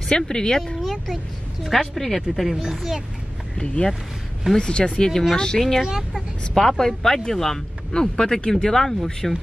Всем привет! Скажешь привет, Виталинка? Привет. Привет! Мы сейчас едем в машине с папой по делам. Ну, по таким делам, в общем.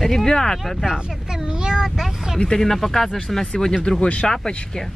Ребята. Ребята, да. Виталина показывает, что она сегодня в другой шапочке.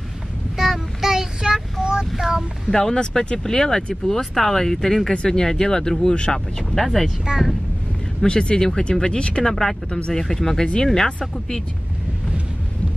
Там, там. Да, у нас потеплело, тепло стало, и Виталинка сегодня одела другую шапочку. Да, зайчик? Да. Мы сейчас едем, хотим водички набрать, потом заехать в магазин, мясо купить.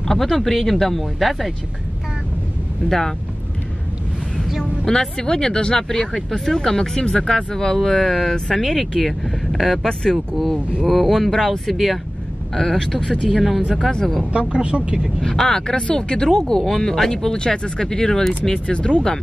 А потом приедем домой, да, зайчик? Да. Да. У нас сегодня должна приехать посылка. Максим заказывал э, с Америки э, посылку. Э, Он брал себе... Что, кстати, Яна, он заказывал? Там кроссовки какие. А, кроссовки другу, он, они, получается, скооперировались вместе с другом,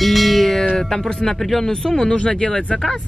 и там просто на определенную сумму нужно делать заказ.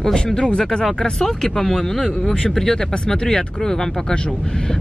В общем, друг заказал кроссовки, по-моему, ну, в общем, придет, я посмотрю, я открою, вам покажу.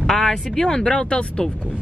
А себе он брал толстовку.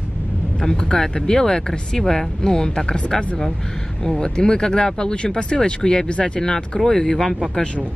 Там какая-то белая, красивая, ну, он так рассказывал. Вот. И мы, когда получим посылочку, я обязательно открою и вам покажу.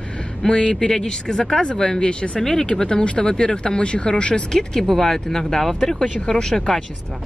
Мы периодически заказываем вещи с Америки, потому что, во-первых, там очень хорошие скидки бывают иногда, а во-вторых, очень хорошее качество.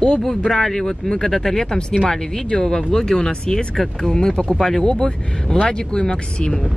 Обувь брали, вот мы когда-то летом снимали видео, во влоге у нас есть, как мы покупали обувь Владику и Максиму.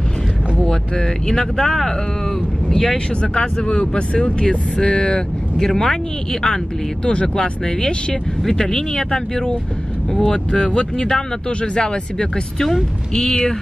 Вот. Иногда э, я еще заказываю посылки с э, Германии и Англии. Тоже классные вещи. В Италине я там беру. Вот. Э, вот недавно тоже взяла себе костюм и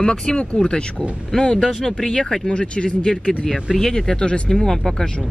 Максиму курточку. Ну, должно приехать, может, через недельки две. Приедет, я тоже сниму, вам покажу.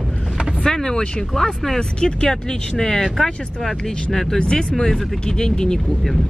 Цены очень классные, скидки отличные, качество отличное. То есть здесь мы за такие деньги не купим.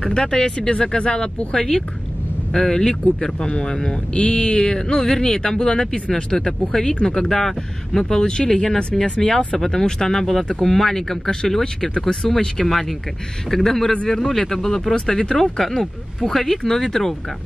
Когда-то я себе заказала пуховик, э, Ли Купер, по-моему. И, ну, вернее, там было написано, что это пуховик, но когда мы получили, Гена с меня смеялся, потому что она была в таком маленьком кошелечке, в такой сумочке маленькой. Когда мы развернули, это была просто ветровка, ну, пуховик, но ветровка.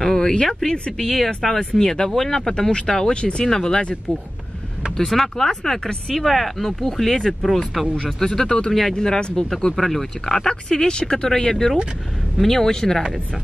Э, Я, в принципе, ей осталась недовольна, потому что очень сильно вылазит пух. То есть она классная, красивая, но пух лезет просто ужас. То есть вот это вот у меня один раз был такой пролетик. А так все вещи, которые я беру, мне очень нравятся.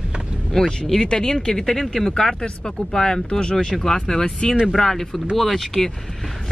Очень. И виталинки. Виталинки мы картерс покупаем. Тоже очень классные. Лосины брали, футболочки.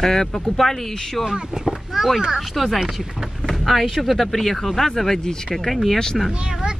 Э, покупали еще... Ой, что, зайчик? А, еще кто-то приехал, да, за водичкой? Конечно. Не, вот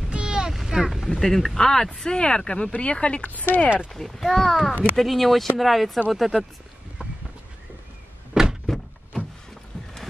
Э, это. Виталинка. А, церковь. Мы приехали к церкви. Да. Виталине очень нравится вот этот...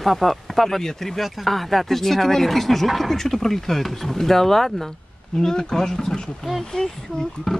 Папа, папа... Привет, ребята. А, да, ты же не кстати, говорил. маленький снежок такой что-то пролетает. Да ладно? Ну, мне так кажется, что там Ну, летит такое.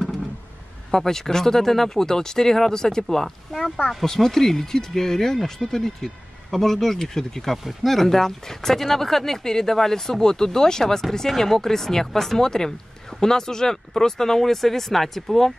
Папочка, Да, что-то ты напутал. 4 градуса тепла. На, пап. Посмотри, летит, ре- реально что-то летит. А может дождик все-таки капает? Наверное, Да. дождик. Кстати, на выходных передавали в субботу дождь, а в воскресенье мокрый снег. Посмотрим. У нас уже просто на улице весна, тепло.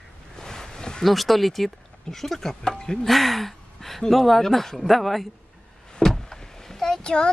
Ну что летит? Ну что-то капает, я не знаю. Ну, я ладно, пошел. давай.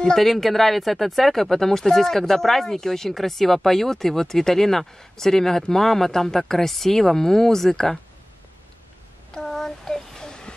Виталинке нравится эта церковь, потому что здесь, Да, когда праздники, очень красиво поют. И вот Виталина все время говорит, мама, там так красиво, музыка.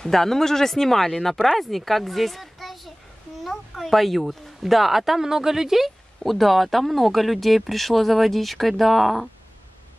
Да, ну мы же уже снимали на праздник, как здесь даже, ну-ка, поют. Да, а там много людей? О, да, там много людей пришло за водичкой, да.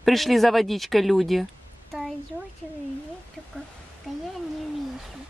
Пришли за водичкой люди. Да, я не вижу.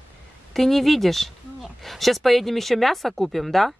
Ты не видишь? Нет. Сейчас поедем еще мясо купим, да?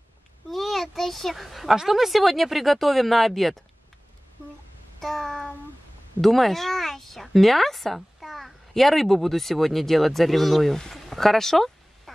Нет, еще А что мы сегодня приготовим на обед? там Думаешь? Яся. Мясо? Да. Я рыбу буду сегодня делать заливную. Хорошо? Да.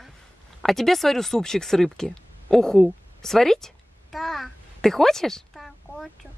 А тебе сварю супчик с рыбки. Уху. Сварить? Да. Ты хочешь? Так, хочу.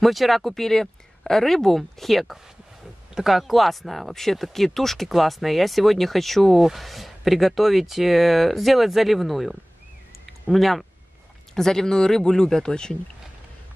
Мы вчера купили рыбу хек. Такая классная. Вообще такие тушки классные. Я сегодня хочу приготовить, э, сделать заливную. У меня заливную рыбу любят очень.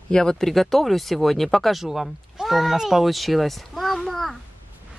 Я вот приготовлю сегодня покажу вам, что у нас Ой. получилось. Мама.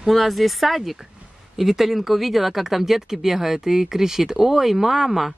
У нас здесь садик. И Виталинка увидела, как там детки бегают и кричит, ой, мама.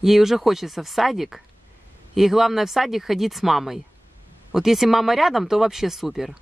Ей уже хочется в садик. И главное в садик ходить с мамой. Вот если мама рядом, то вообще супер.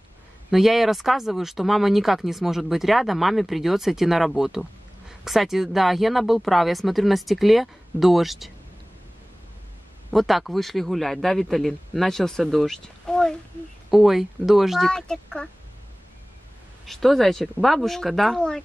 Но я ей рассказываю, что мама никак не сможет быть рядом, маме придется идти на работу. Кстати, да, Гена был прав. Я смотрю на стекле дождь. Вот так вышли гулять, да, Виталин? Начался дождь. Ой, Ой, дождик. батька. Что, зайчик? Бабушка, да?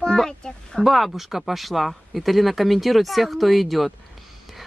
Батька. Бабушка пошла. Виталина комментирует всех, кто идет.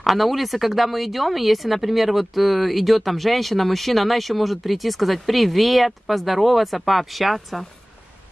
А на улице, когда мы идем, если, например, вот э, идет там женщина, мужчина, она еще может прийти, сказать привет, поздороваться, пообщаться.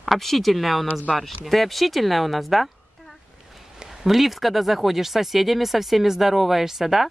Общительная у нас барышня. Ты общительная у нас, да? Да. В лифт, когда заходишь, с соседями со всеми здороваешься, да?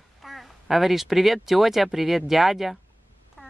Да. Говоришь, привет, тетя, привет, дядя. Да.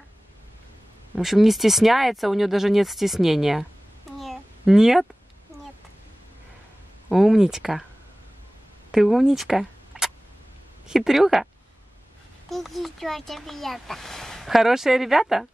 В общем, не стесняется, у нее даже нет стеснения. Нет. Нет? Нет. Умничка. Ты умничка. Хитрюха. Ты тетя ребята. Хорошие ребята?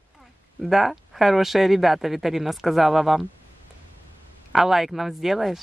Да, хорошие ребята, Виталина сказала вам. А лайк нам сделаешь?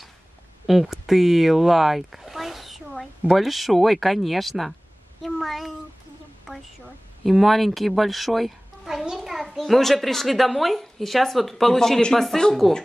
Ух ты, лайк. Большой. Большой, конечно. И маленький, и большой. И маленький, и большой. Мы уже пришли домой, и сейчас вот получили, посылку,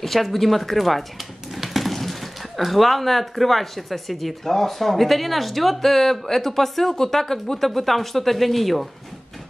и сейчас будем открывать. Главная открывальщица сидит. Да, Виталина ждет э, эту посылку так, как будто бы там что-то для нее.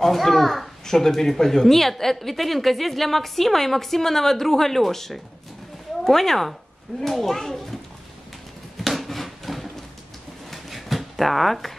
А вдруг что-то перепадет? Нет, э, Виталинка, здесь для Максима и Максиминого друга Леши. Поняла? Так.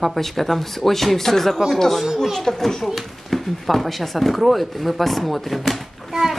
Папочка, там очень все Это запаковано. скотч такой, что... Папа сейчас откроет, и мы посмотрим. Да,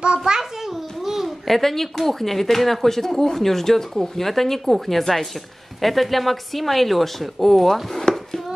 попасть, не, не. Это не кухня. Виталина хочет кухню, ждет кухню. Это не кухня, зайчик. Это для Максима и Леши. О,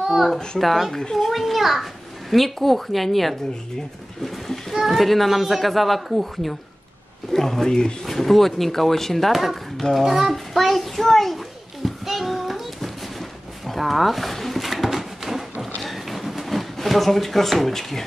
О, так. Куня. не кухня, нет. Подожди. Виталина нам заказала кухню. Ага, есть. Плотненько очень, да, так? Да. Большой. Так. Это должны быть кроссовочки.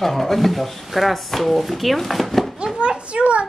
Ага, Адидас. Кроссовки. Не большой.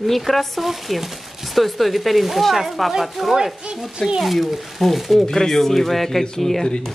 Не кроссовки. Стой, стой, Виталинка, сейчас Ой, папа большой Вот откроет. такие. вот. О, О, красивые какие. смотри.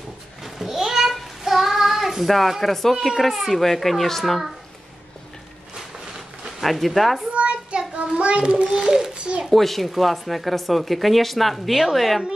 Да, кроссовки красивые, конечно. Адидас. Очень классные кроссовки. Конечно, белые.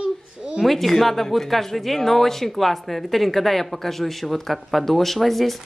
Мыть их Белые, надо будет конечно, каждый день, да. но очень классные. Виталинка, да, я покажу еще вот как подошва здесь.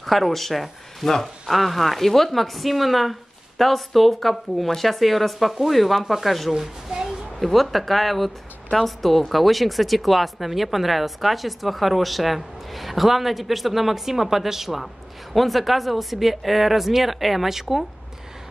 Хорошая. На. Ага, и вот Максимина толстовка Пума. Сейчас я ее распакую и вам покажу. И вот такая вот толстовка. Очень, кстати, классная. Мне понравилось. Качество хорошее. Главное теперь, чтобы на Максима подошла. Он заказывал себе э, размер эмочку.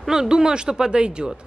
Ну, думаю, что подойдет.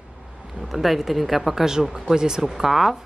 Вот, дай, Виталинка, я покажу, какой здесь рукав.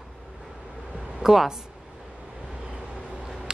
Класс.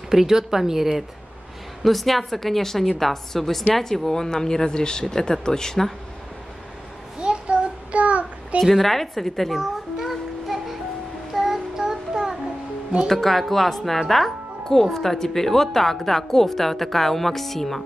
Придет, померяет. Но сняться, конечно, не даст. Чтобы снять его, он нам не разрешит. Это точно. Вот так. Тебе нравится, Виталин? Вот такая классная, да? Кофта теперь. Вот так, да, кофта такая у Максима.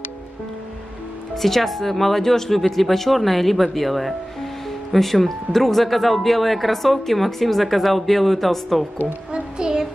Сейчас э, молодежь любит либо черное, либо белое. В общем, друг заказал белые кроссовки, Максим заказал белую толстовку. Вот это.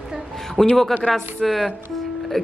У него как раз э,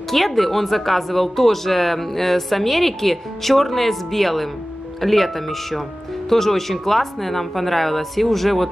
кеды он заказывал тоже э, с Америки, черные с белым, летом еще. Тоже очень классные, нам понравилось. И уже вот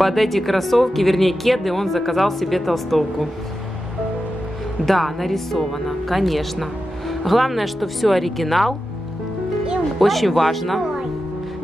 под эти кроссовки, вернее кеды, он заказал себе толстовку. Да, нарисовано, конечно. Главное, что все оригинал. Очень важно.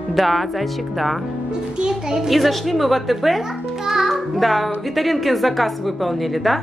Да, зайчик, да. И зашли мы в АТБ. Да, Виталинкин заказ выполнили, да?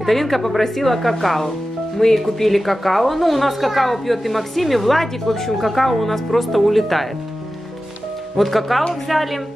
Виталинка попросила какао. Мы купили какао. Ну, у нас какао пьет и Максим, и Владик. В общем, какао у нас просто улетает. Вот какао взяли,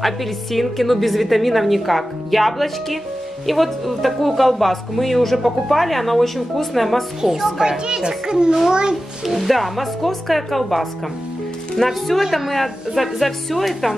апельсинки, ну без витаминов никак, яблочки и вот такую колбаску. Мы ее уже покупали, она очень вкусная, московская. Да, московская колбаска. На все это мы за, за все это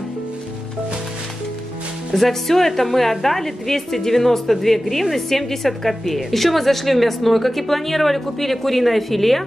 за все это мы отдали 292 гривны 70 копеек. Еще мы зашли в мясной, как и планировали, купили куриное филе.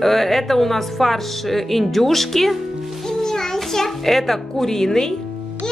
Э, Это у нас фарш э, индюшки, это куриный.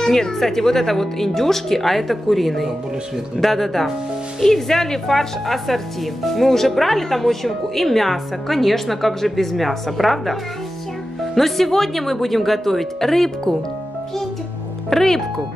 Нет, кстати, вот это вот индюшки, а это куриный. Да, более светлый. Да-да-да. И взяли фарш ассорти. Мы уже брали там очень И мясо. Конечно, как же без мяса, правда? Но сегодня мы будем готовить рыбку. Рыбку.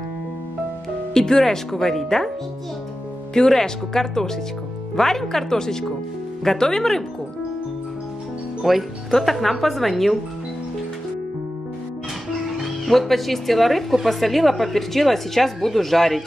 И пюрешку варить, да? Пюрешку, картошечку. Варим картошечку? Готовим рыбку? Ой, кто-то к нам позвонил. Вот почистила рыбку, посолила, поперчила, сейчас буду жарить.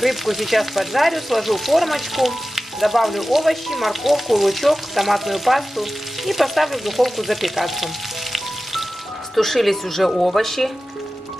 Рыбку сейчас поджарю, сложу формочку, добавлю овощи, морковку, лучок, томатную пасту и поставлю в духовку запекаться. Стушились уже овощи,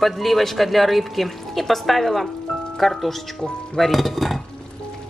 подливочка для рыбки и поставила картошечку варить.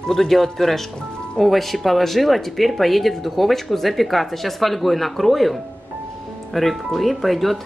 Буду делать пюрешку. Овощи положила, теперь поедет в духовочку запекаться. Сейчас фольгой накрою рыбку и пойдет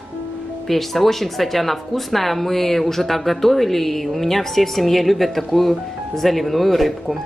печься. Очень, кстати, она вкусная. Мы уже так готовили, и у меня все в семье любят такую заливную рыбку.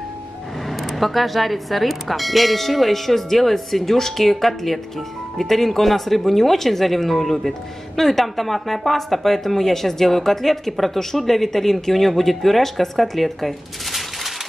Пока жарится рыбка, я решила еще сделать с индюшки котлетки. Виталинка у нас рыбу не очень заливную любит. Ну и там томатная паста, поэтому я сейчас делаю котлетки, протушу для Виталинки. У нее будет пюрешка с котлеткой.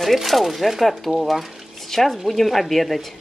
Рыбка уже готова. Сейчас будем обедать.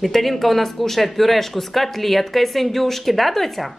Виталинка у нас кушает пюрешку с котлеткой с индюшки, да, Дотя?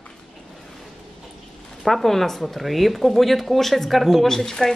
Папа у нас вот рыбку будет кушать с картошечкой.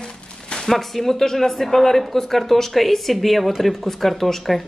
Максиму тоже насыпала рыбку с картошкой. И себе вот рыбку с картошкой.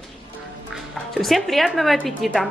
Всем приятного аппетита.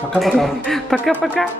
Пока-пока. Пока-пока.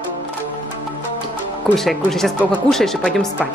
Кушай, кушай. Сейчас только кушаешь и пойдем спать.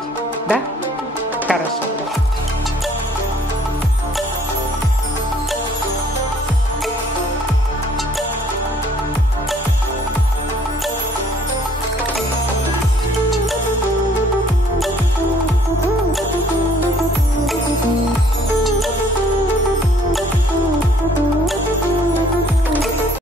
Да? Хорошо.